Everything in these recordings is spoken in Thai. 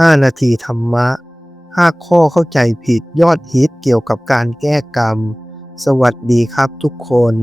5 นาทีธรรมะ 5 ข้อเข้าใจผิดยอดฮิตเกี่ยวกับการแก้กรรม สวัสดีครับทุกคน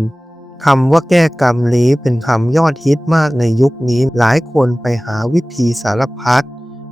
คำว่าแก้กรรมนี้เป็นคำยอดฮิตมากในยุคนี้หลายคนไปหาวิธีสารพัด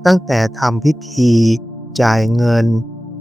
ตั้งแต่ทำพิธี จ่ายเงิน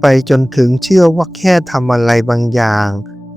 ไปจนถึงเชื่อว่าแค่ทำอะไรบางอย่าง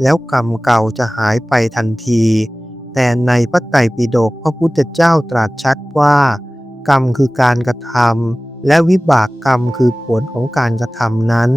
แล้วกรรมเก่าจะหายไปทันที แต่ในพระไตรปิฎกพระพุทธเจ้าตรัสชัดว่า กรรมคือการกระทำ และวิบากกรรมคือผลของการกระทำนั้น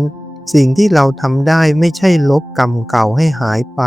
สิ่งที่เราทำได้ไม่ใช่ลบกรรมเก่าให้หายไป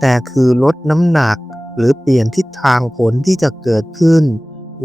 แต่คือลดน้ำหนักหรือเปลี่ยนทิศทางผลที่จะเกิดขึ้น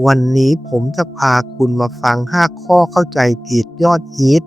วันนี้ผมจะพาคุณมาฟัง 5 ข้อเข้าใจผิดยอดฮิต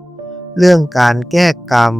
เรื่องการแก้กรรม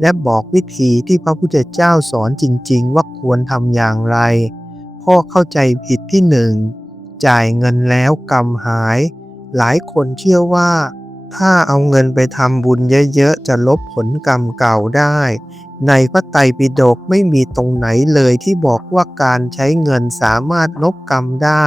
และบอกวิธีที่พระพุทธเจ้าสอนจริง ๆ ว่าควรทำอย่างไร ข้อเข้าใจผิดที่ 1 จ่ายเงินแล้วกรรมหาย หลายคนเชื่อว่า ถ้าเอาเงินไปทำบุญเยอะๆ จะลบผลกรรมเก่าได้ ในพระไตรปิฎกไม่มีตรงไหนเลยที่บอกว่าการใช้เงินสามารถลบกรรมได้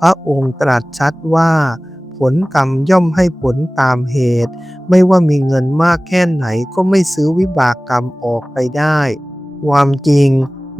พระองค์ตรัสชัดว่า ผลกรรมย่อมให้ผลตามเหตุ ไม่ว่ามีเงินมากแค่ไหนก็ไม่ซื้อวิบากกรรมออกไปได้ ความจริง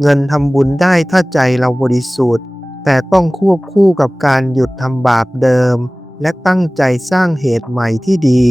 เงินทำบุญได้ถ้าใจเราบริสุทธิ์ แต่ต้องควบคู่กับการหยุดทำบาปเดิม และตั้งใจสร้างเหตุใหม่ที่ดี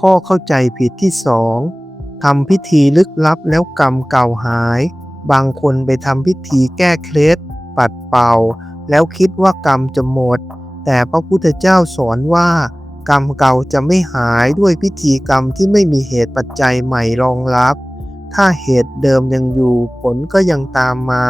ข้อเข้าใจผิดที่สองทำพิธีลึกลับแล้วกรรมเก่าหาย บางคนไปทำพิธีแก้เคล็ดปัดเป่า แล้วคิดว่ากรรมจะหมด แต่พระพุทธเจ้าสอนว่า กรรมเก่าจะไม่หายด้วยพิธีกรรมที่ไม่มีเหตุปัจจัยใหม่รองรับ ถ้าเหตุเดิมยังอยู่ผลก็ยังตามมา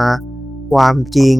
ความจริง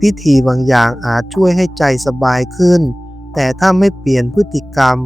พิธีบางอย่างอาจช่วยให้ใจสบายขึ้น แต่ถ้าไม่เปลี่ยนพฤติกรรม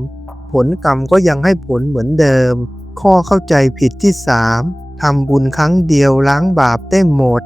ผลกรรมก็ยังให้ผลเหมือนเดิม ข้อเข้าใจผิดที่ 3ทำบุญครั้งเดียวล้างบาปได้หมด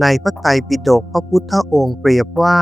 ในพระไตรปิฎกพระพุทธองค์เปรียบว่า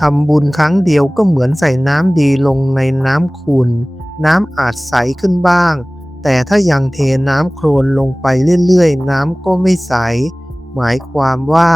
ทำบุญครั้งเดียวก็เหมือนใส่น้ำดีลงในน้ำขุ่นน้ำอาจใสขึ้นบ้าง แต่ถ้ายังเทน้ำโคลนลงไปเรื่อยๆ น้ำก็ไม่ใส หมายความว่า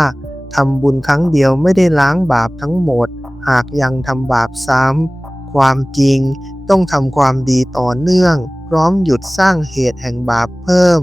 ทำบุญครั้งเดียวไม่ได้ล้างบาปทั้งหมด หากยังทำบาปซ้ำ ความจริง ต้องทำความดีต่อเนื่อง พร้อมหยุดสร้างเหตุแห่งบาปเพิ่ม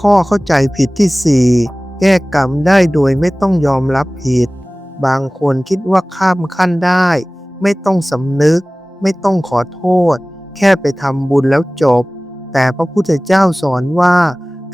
ข้อเข้าใจผิดที่ 4 แก้กรรมได้โดยไม่ต้องยอมรับผิด บางคนคิดว่าข้ามขั้นได้ ไม่ต้องสำนึก ไม่ต้องขอโทษ แค่ไปทำบุญแล้วจบ แต่พระพุทธเจ้าสอนว่า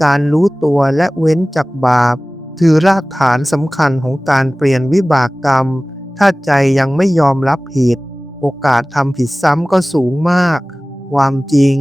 การรู้ตัวและเว้นจากบาป ถือรากฐานสำคัญของการเปลี่ยนวิบากกรรม ถ้าใจยังไม่ยอมรับผิด โอกาสทำผิดซ้ำก็สูงมาก ความจริง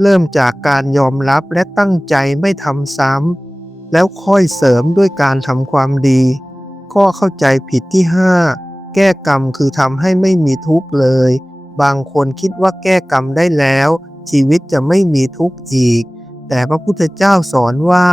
เริ่มจากการยอมรับและตั้งใจไม่ทำซ้ำ แล้วค่อยเสริมด้วยการทำความดี ข้อเข้าใจผิดที่ 5 แก้กรรมคือทำให้ไม่มีทุกข์เลย บางคนคิดว่าแก้กรรมได้แล้ว ชีวิตจะไม่มีทุกข์อีก แต่พระพุทธเจ้าสอนว่า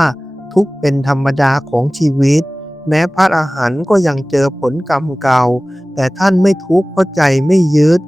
ทุกข์เป็นธรรมดาของชีวิต แม้พระอรหันต์ก็ยังเจอผลกรรมเก่า แต่ท่านไม่ทุกข์เพราะใจไม่ยึด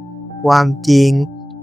ความจริง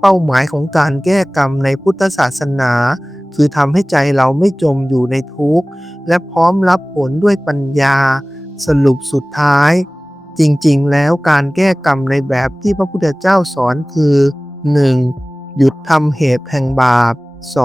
เป้าหมายของการแก้กรรมในพุทธศาสนา คือทำให้ใจเราไม่จมอยู่ในทุกข์ และพร้อมรับผลด้วยปัญญา สรุปสุดท้าย จริงๆ แล้วการแก้กรรมในแบบที่พระพุทธเจ้าสอนคือ 1. หยุดทำเหตุแห่งบาป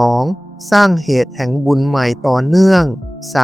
2. สร้างเหตุแห่งบุญใหม่ต่อเนื่อง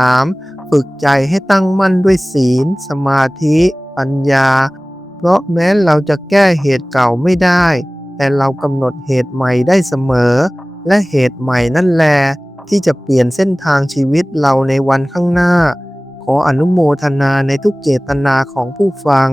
3. ฝึกใจให้ตั้งมั่นด้วยศีล สมาธิ ปัญญา เพราะแม้เราจะแก้เหตุเก่าไม่ได้ แต่เรากำหนดเหตุใหม่ได้เสมอ และเหตุใหม่นั่นแหละที่จะเปลี่ยนเส้นทางชีวิตเราในวันข้างหน้า ขออนุโมทนาในทุกเจตนาของผู้ฟัง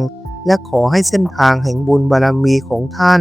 และขอให้เส้นทางแห่งบุญบารมีของท่าน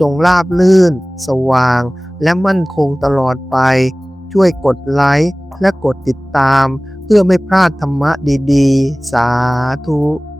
จงราบลื่น สว่าง และมั่นคงตลอดไป ช่วยกดไลค์และกดติดตาม เพื่อไม่พลาดธรรมะดีๆ สาธุ